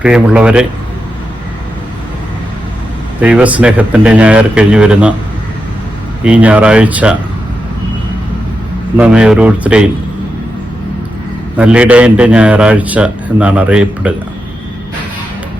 പ്രിയമുള്ളവരെ ദൈവസ്നേഹത്തിന്റെ ഞായർ കഴിഞ്ഞു വരുന്ന ഈ ഞായറാഴ്ച നമ്മെ ഓരോരുത്തരെയും നല്ലിടയന്റെ ഞായറാഴ്ച എന്നാണ് അറിയപ്പെടുക.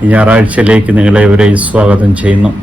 ഈ ഞായറാഴ്ചയിലേക്ക് നിങ്ങളേവരെയും സ്വാഗതം ചെയ്യുന്നു.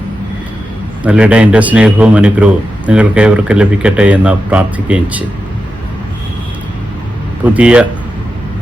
നല്ലിടയന്റെ സ്നേഹവും അനുഗ്രഹവും നിങ്ങൾക്ക് ഏവർക്ക് ലഭിക്കട്ടെ എന്ന് പ്രാർത്ഥിക്കുകയും ചെയ്യും. പുതിയ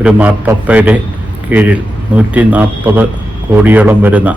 ഒരു മാർപ്പപ്പയുടെ കീഴിൽ നൂറ്റി നാൽപ്പത് കോടിയോളം വരുന്ന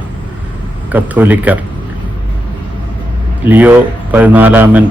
കത്തോലിക്കർ. ലിയോ പതിനാലാമൻ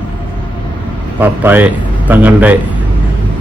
പാപ്പായെ തങ്ങളുടെ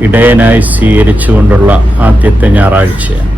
ഇടയനായി സ്വീകരിച്ചുകൊണ്ടുള്ള ആദ്യത്തെ ഞായറാഴ്ചയാണ്.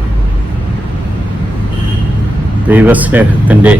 ദൈവസ്നേഹത്തിന്റെ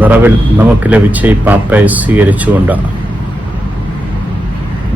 നിറവിൽ നമുക്ക് ലഭിച്ച ഈ പാപ്പയെ സ്വീകരിച്ചുകൊണ്ട്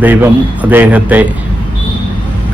ദൈവം അദ്ദേഹത്തെ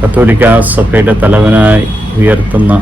കത്തോലിക്ക സഭയുടെ തലവനായി ഉയർത്തുന്ന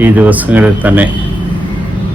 ഈ ദിവസങ്ങളിൽ തന്നെ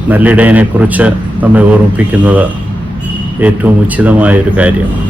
നല്ലിടയനെക്കുറിച്ച് നമ്മെ ഓർമ്മിപ്പിക്കുന്നത് ഏറ്റവും ഉചിതമായൊരു കാര്യമാണ്.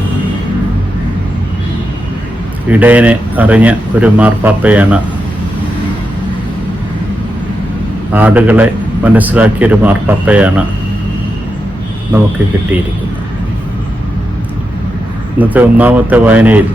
ഇടയനെ അറിഞ്ഞ ഒരു മാർപ്പാപ്പയാണ് ആടുകളെ മനസ്സിലാക്കിയൊരു മാർപ്പാപ്പയാണ് നമുക്ക് കിട്ടിയിരിക്കുന്നത്. ഇന്നത്തെ ഒന്നാമത്തെ വായനയിൽ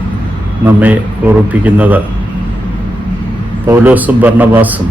നമ്മെ ഓർമ്മിപ്പിക്കുന്നത് പൗലോസും ഭർണബാസും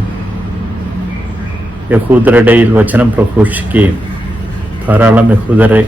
യഹൂദരുടെയിൽ വചനം പ്രഘോഷിക്കുകയും ധാരാളം യഹൂദരെ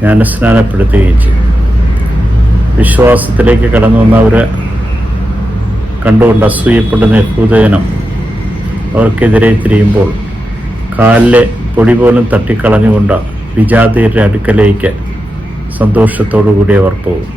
ജ്ഞാനസ്നാനപ്പെടുത്തുകയും ചെയ്തു. വിശ്വാസത്തിലേക്ക് കടന്നു വന്നവർ കണ്ടുകൊണ്ട് അസൂയപ്പെടുന്ന യഹൂദജനം അവർക്കെതിരെ തിരിയുമ്പോൾ കാലിലെ പൊടി പോലും തട്ടിക്കളഞ്ഞുകൊണ്ട് വിജാതീയരുടെ അടുക്കലേക്ക് സന്തോഷത്തോടു കൂടി അവർ പോകും.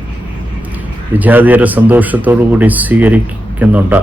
വിജാതീയരെ സന്തോഷത്തോടു കൂടി സ്വീകരിക്കുന്നുണ്ട്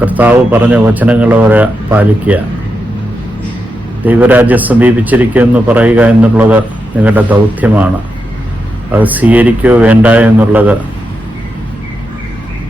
കർത്താവ് പറഞ്ഞ വചനങ്ങൾ അവരെ പാലിക്കുക. ദൈവരാജ്യം സമീപിച്ചിരിക്കുമെന്ന് പറയുക എന്നുള്ളത് നിങ്ങളുടെ ദൗത്യമാണ്. അത് സ്വീകരിക്കുകയോ വേണ്ട എന്നുള്ളത്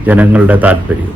ജനങ്ങളുടെ താല്പര്യം.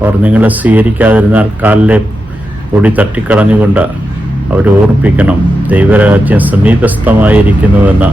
അവർ നിങ്ങളെ സ്വീകരിക്കാതിരുന്നാൽ കാലിലെ പൊടി തട്ടിക്കളഞ്ഞുകൊണ്ട് അവർ ഓർമ്മിപ്പിക്കണം ദൈവരാജ്യം സമീപസ്ഥമായിരിക്കുന്നുവെന്ന്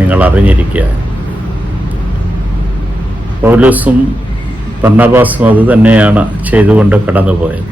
നിങ്ങൾ അറിഞ്ഞിരിക്കുക. പൗലോസും പർണബാസും അത് തന്നെയാണ് ചെയ്തുകൊണ്ട് കടന്നുപോയത്.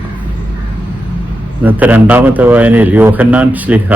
ഇന്നത്തെ രണ്ടാമത്തെ വായനയിൽ യോഹന്നാൻ ശ്ലിഹ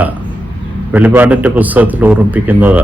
വെളിപാടിന്റെ പുസ്തകത്തിൽ ഓർമ്മിപ്പിക്കുന്നത്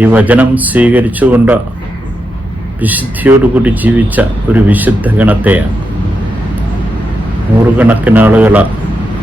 ഈ വചനം സ്വീകരിച്ചുകൊണ്ട് വിശുദ്ധിയോടുകൂടി ജീവിച്ച ഒരു വിശുദ്ധ ഗണത്തെയാണ്. നൂറുകണക്കിന് ആളുകൾ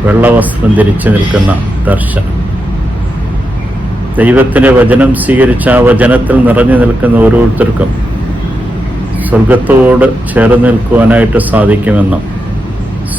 വെള്ളവസ്ത്രം ധരിച്ചു നിൽക്കുന്ന ദർശനം. ദൈവത്തിന്റെ വചനം സ്വീകരിച്ച ആ വചനത്തിൽ നിറഞ്ഞു നിൽക്കുന്ന ഓരോരുത്തർക്കും സ്വർഗത്തോട് ചേർന്ന് നിൽക്കുവാനായിട്ട് സാധിക്കുമെന്നും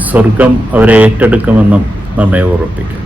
സ്വർഗം അവരെ ഏറ്റെടുക്കുമെന്നും നമ്മെ ഓർമ്മിപ്പിക്കും.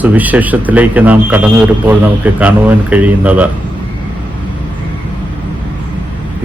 സുവിശേഷത്തിലേക്ക് നാം കടന്നു വരുമ്പോൾ നമുക്ക് കാണുവാൻ കഴിയുന്നത്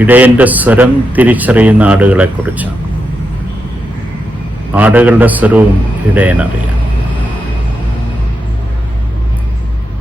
ഇടയന്റെ സ്വരം തിരിച്ചറിയുന്ന ആടുകളെക്കുറിച്ചാണ്. ആടുകളുടെ സ്വരവും ഇടയനറിയാം.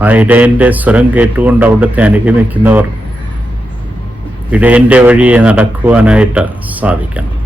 ആ ഇടയന്റെ സ്വരം കേട്ടുകൊണ്ട് അവിടുത്തെ അനുഗമിക്കുന്നവർ ഇടയന്റെ വഴിയെ നടക്കുവാനായിട്ട് സാധിക്കണം.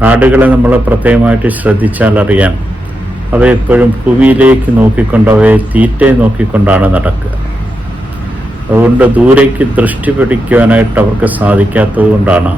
കാടുകളെ നമ്മൾ പ്രത്യേകമായിട്ട് ശ്രദ്ധിച്ചാൽ അറിയാം. അവ എപ്പോഴും ഭൂമിയിലേക്ക് നോക്കിക്കൊണ്ട് അവയെ തീറ്റയെ നോക്കിക്കൊണ്ടാണ് നടക്കുക. അതുകൊണ്ട് ദൂരേക്ക് ദൃഷ്ടി പിടിക്കുവാനായിട്ട് അവർക്ക് സാധിക്കാത്തത് കൊണ്ടാണ്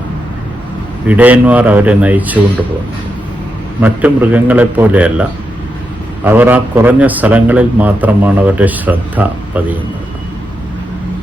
ഇടയന്മാർ അവരെ നയിച്ചു കൊണ്ടുപോകുന്നത്. മറ്റു മൃഗങ്ങളെപ്പോലെയല്ല അവർ ആ കുറഞ്ഞ സ്ഥലങ്ങളിൽ മാത്രമാണ് അവരുടെ ശ്രദ്ധ പതിയുന്നത്.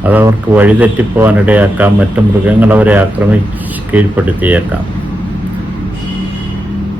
അതവർക്ക് വഴിതെറ്റിപ്പോവാനിടയാക്കാം മറ്റു മൃഗങ്ങൾ അവരെ ആക്രമിച്ച് കീഴ്പ്പെടുത്തിയേക്കാം.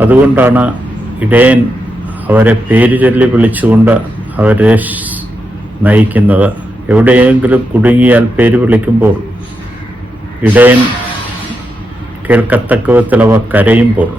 അതുകൊണ്ടാണ് ഇടയൻ അവരെ പേര് ചൊല്ലി വിളിച്ചുകൊണ്ട് അവരെ നയിക്കുന്നത്. എവിടെയെങ്കിലും കുടുങ്ങിയാൽ പേര് വിളിക്കുമ്പോൾ ഇടയൻ കേൾക്കത്തക്ക വിധത്തിൽ അവ കരയുമ്പോൾ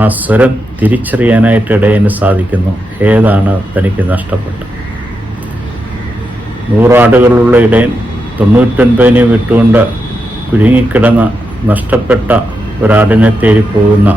ആ സ്വരം തിരിച്ചറിയാനായിട്ട് ഇടയന് സാധിക്കുന്നു. ഏതാണ് തനിക്ക് നഷ്ടപ്പെട്ടത്? നൂറാടുകളുള്ള ഇടയൻ തൊണ്ണൂറ്റൊൻപതിനെ വിട്ടുകൊണ്ട് കുരുങ്ങിക്കിടന്ന് നഷ്ടപ്പെട്ട ഒരാടിനെ തേടി പോകുന്ന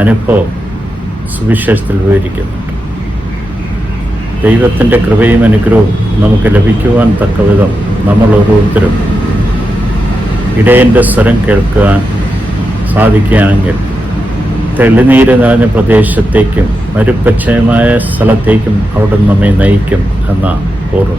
അനുഭവം സുവിശേഷത്തിൽ വിവരിക്കുന്നുണ്ട് ദൈവത്തിന്റെ കൃപയും അനുഗ്രഹവും നമുക്ക് ലഭിക്കുവാൻ തക്കവിധം നമ്മൾ ഓരോരുത്തരും ഇടയന്റെ സ്വരം കേൾക്കുവാൻ സാധിക്കുകയാണെങ്കിൽ തെളിനീര് നിറഞ്ഞ പ്രദേശത്തേക്കും മരുപ്പച്ചയമായ സ്ഥലത്തേക്കും അവിടെ നമ്മെ നയിക്കും എന്ന ഓർമ്മ.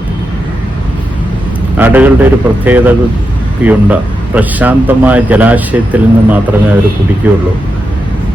ആടുകളുടെ ഒരു പ്രത്യേകതയുണ്ട് പ്രശാന്തമായ ജലാശയത്തിൽ നിന്ന് മാത്രമേ അവർ കുടിക്കുകയുള്ളൂ.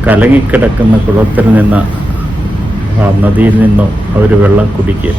കലങ്ങിക്കിടക്കുന്ന കുളത്തിൽ നിന്ന് നദിയിൽ നിന്നോ അവർ വെള്ളം കുടിക്കുക.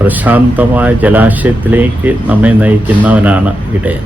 പ്രശാന്തമായ ജലാശയത്തിലേക്ക് നമ്മെ നയിക്കുന്നവനാണ് ഇടയൻ.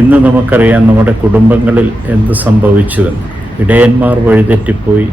ഇന്ന് നമുക്കറിയാം നമ്മുടെ കുടുംബങ്ങളിൽ എന്ത് സംഭവിച്ചുവെന്ന് ഇടയന്മാർ വഴിതെറ്റിപ്പോയി.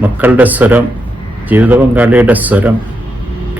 മക്കളുടെ സ്വരം ജീവിത പങ്കാളിയുടെ സ്വരം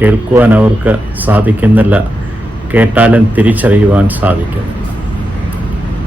കേൾക്കുവാൻ അവർക്ക് സാധിക്കുന്നില്ല. കേട്ടാലും തിരിച്ചറിയുവാൻ സാധിക്കുന്നില്ല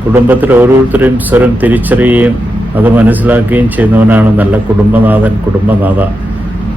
കുടുംബത്തിൽ ഓരോരുത്തരെയും സ്വരം തിരിച്ചറിയുകയും അത് മനസ്സിലാക്കുകയും ചെയ്യുന്നവനാണ് നല്ല കുടുംബനാഥൻ കുടുംബനാഥ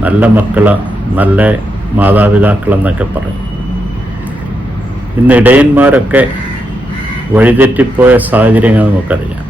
നല്ല മക്കൾ നല്ല മാതാപിതാക്കളെന്നൊക്കെ പറയും. ഇന്ന് ഇടയന്മാരൊക്കെ വഴിതെറ്റിപ്പോയ സാഹചര്യങ്ങൾ നമുക്കറിയാം.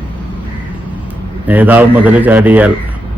നേതാവ് മുതൽ ചാടിയാൽ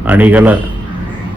അണികൾ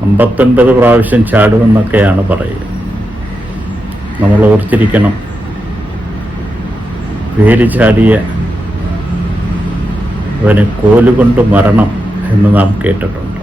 അമ്പത്തൊൻപത് പ്രാവശ്യം ചാടുമെന്നൊക്കെയാണ് പറയുക. നമ്മൾ ഓർത്തിരിക്കണം. പേര് ചാടിയ അവന് കോലുകൊണ്ട് മരണം എന്ന് നാം കേട്ടിട്ടുണ്ട്.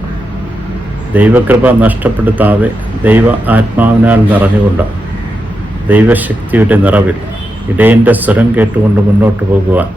ദൈവകൃപ നഷ്ടപ്പെടുത്താതെ ദൈവ ആത്മാവിനാൽ നിറഞ്ഞുകൊണ്ട് ദൈവശക്തിയുടെ നിറവിൽ ഇടയന്റെ സ്വരം കേട്ടുകൊണ്ട് മുന്നോട്ട് പോകുവാൻ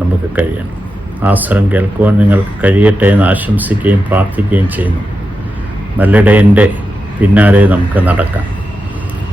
നമുക്ക് കഴിയണം. ആ സ്വരം കേൾക്കുവാൻ നിങ്ങൾ കഴിയട്ടെ എന്ന് ആശംസിക്കുകയും പ്രാർത്ഥിക്കുകയും ചെയ്യുന്നു. നല്ലിടയന്റെ പിന്നാലെ നമുക്ക് നടക്കാം.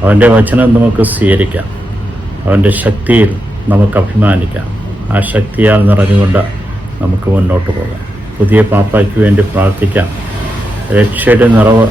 അവന്റെ വചനം നമുക്ക് സ്വീകരിക്കാം. അവന്റെ ശക്തിയിൽ നമുക്ക് അഭിമാനിക്കാം. ആ ശക്തിയാൽ നിറഞ്ഞുകൊണ്ട് നമുക്ക് മുന്നോട്ട് പോകാം. പുതിയ പാപ്പയ്ക്ക് വേണ്ടി പ്രാർത്ഥിക്കാം. രക്ഷയുടെ നിറവ്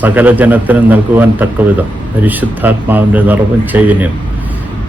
സകല ജനത്തിനും നൽകുവാൻ തക്കവിധം പരിശുദ്ധാത്മാവിന്റെ നിറവും ചൈതന്യം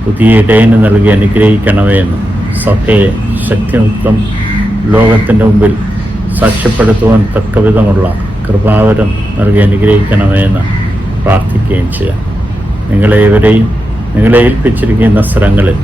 പുതിയ ഇടയന് നൽകി അനുഗ്രഹിക്കണമേ എന്നും സഭയെ ശക്തിയുക്തം ലോകത്തിന്റെ മുമ്പിൽ സാക്ഷ്യപ്പെടുത്തുവാൻ തക്കവിധമുള്ള കൃപാവരം നൽകി അനുഗ്രഹിക്കണമേ എന്ന് പ്രാർത്ഥിക്കുകയും ചെയ്യാം. നിങ്ങളേവരെയും നിങ്ങളെ ഏൽപ്പിച്ചിരിക്കുന്ന സ്ഥലങ്ങളിൽ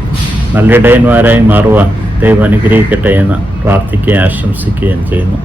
നല്ലിടയന്മാരായി മാറുവാൻ ദൈവം അനുഗ്രഹിക്കട്ടെ എന്ന് പ്രാർത്ഥിക്കുകയും ആശംസിക്കുകയും ചെയ്യുന്നു.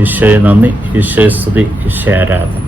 ഈശോയെ നന്ദി ഈശോയെ സ്തുതി ഈശോ ആരാധന.